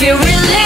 If you really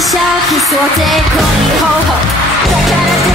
笑，披蓑戴笠，吼吼。